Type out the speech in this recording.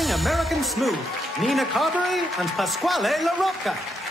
American Smooth, Nina Carberry and Pasquale LaRocca.